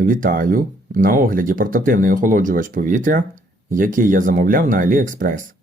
Вітаю! На огляді портативний охолоджувач повітря, який я замовляв на AliExpress.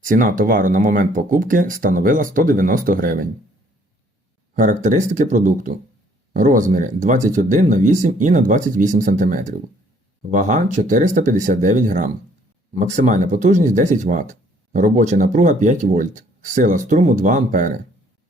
Ціна товару на момент покупки становила 190 гривень. Характеристики продукту. Розміри 21 на 8 і на 28 см. Вага 459 грам. Максимальна потужність 10 Вт. Робоча напруга 5 вольт. Сила струму 2 А.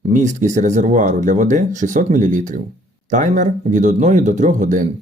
Місткість резервуару для води 600 мл. Таймер від 1 до 3 годин.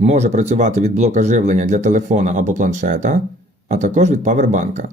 Може працювати від блока живлення для телефона або планшета, а також від павербанка.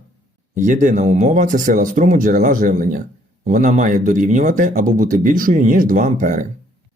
Єдина умова це сила струму джерела живлення. Вона має дорівнювати або бути більшою, ніж 2 А.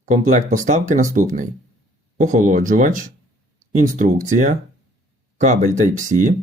Комплект поставки наступний: охолоджувач, інструкція, кабель Type-C,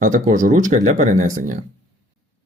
а також ручка для перенесення.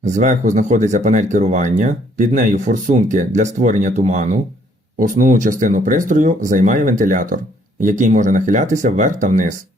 Зверху знаходиться панель керування, під нею форсунки для створення туману. Основну частину пристрою займає вентилятор, який може нахилятися вверх та вниз.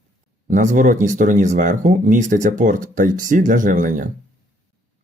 На зворотній стороні зверху міститься порт Type-C для живлення.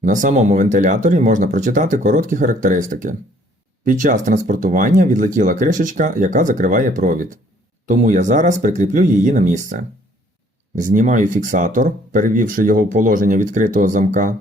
На самому вентиляторі можна прочитати короткі характеристики. Під час транспортування відлетіла кришечка, яка закриває провід. Тому я зараз прикріплю її на місце. Знімаю фіксатор, перевівши його в положення відкритого замка.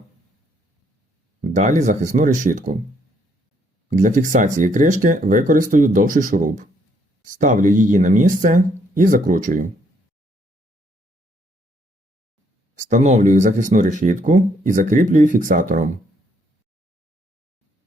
Далі захисну решітку. Для фіксації кришки використаю довший шуруп. Ставлю її на місце і закручую. Встановлюю захисну решітку і закріплюю фіксатором.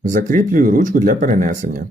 Закріплюю ручку для перенесення.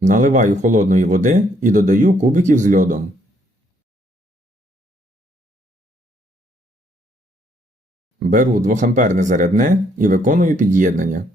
Наливаю холодної води і додаю кубиків з льодом. Беру 2-амперне зарядне і виконую під'єднання.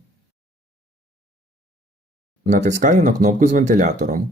Натискаю на кнопку з вентилятором.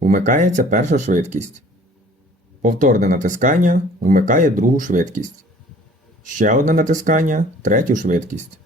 Вмикається перша швидкість. Повторне натискання вмикає другу швидкість. Ще одне натискання третю швидкість.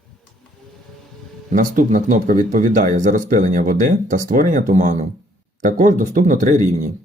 Наступна кнопка відповідає за розпилення води та створення туману. Також доступно три рівні.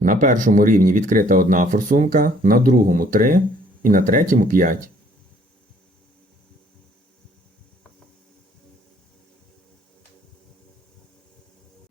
На першому рівні відкрита одна форсунка, на другому 3 і на третьому 5.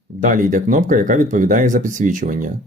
Далі йде кнопка, яка відповідає за підсвічування.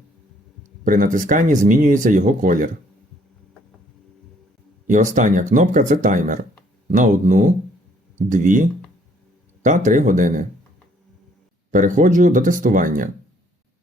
При натисканні змінюється його колір. І остання кнопка це таймер на 1, 2 та 3 години. Переходжу до тестування.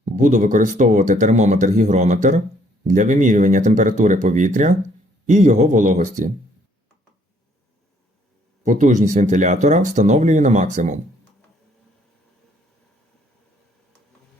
Буду використовувати термометр-гігрометр для вимірювання температури повітря і його вологості. Потужність вентилятора встановлюю на максимум.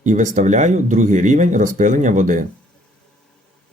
І виставляю другий рівень розпилення води.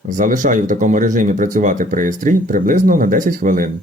Залишаю в такому режимі працювати пристрій приблизно на 10 хвилин.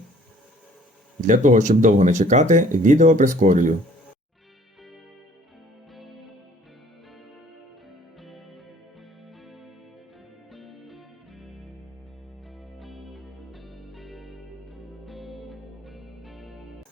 Для того, щоб довго не чекати, відео прискорюю.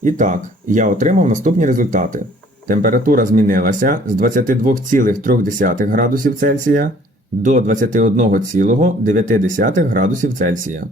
І так, я отримав наступні результати. Температура змінилася з 22,3 градусів Цельсія до 21,9 градусів Цельсія.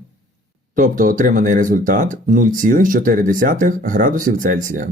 Тобто отриманий результат 0,4 градусів Цельсія.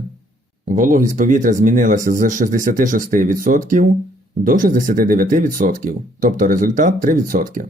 Вологість повітря змінилася з 66% до 69%, тобто результат 3%.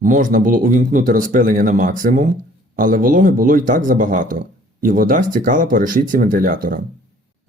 Можна було увімкнути розпилення на максимум, але вологи було й так забагато, і вода стікала по решітці вентилятора.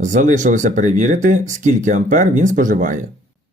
Залишилося перевірити, скільки ампер він споживає.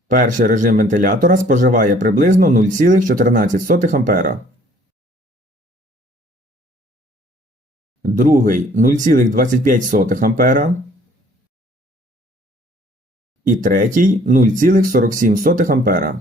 Перший режим вентилятора споживає приблизно 0,14 ампера. Другий 0,25 ампера. І третій 0,47 ампера.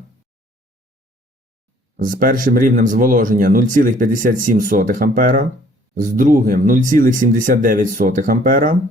З першим рівнем зволоження 0,57 ампера, з другим 0,79 ампера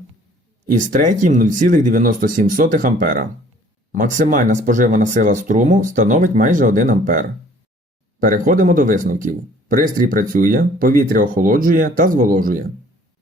і з третім 0,97 ампера. Максимальна споживана сила струму становить майже 1 ампер. Переходимо до висновків. Пристрій працює, повітря охолоджує та зволожує.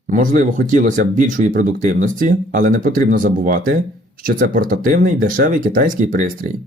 Можливо, хотілося б більшої продуктивності, але не потрібно забувати, що це портативний дешевий китайський пристрій,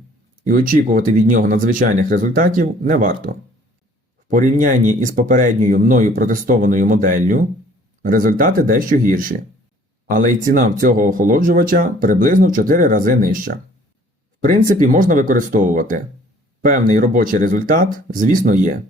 і очікувати від нього надзвичайних результатів не варто. В порівнянні із попередньою мною протестованою моделлю результати дещо гірші. Але й ціна в цього охолоджувача приблизно в 4 рази нижча. В принципі, можна використовувати. Певний робочий результат, звісно, є.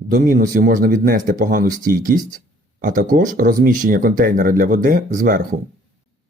До мінусів можна віднести погану стійкість, а також розміщення контейнера для води зверху.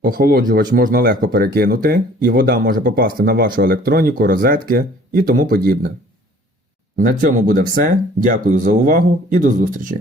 Охолоджувач можна легко перекинути, і вода може попасти на вашу електроніку, розетки і тому подібне. На цьому буде все. Дякую за увагу і до зустрічі!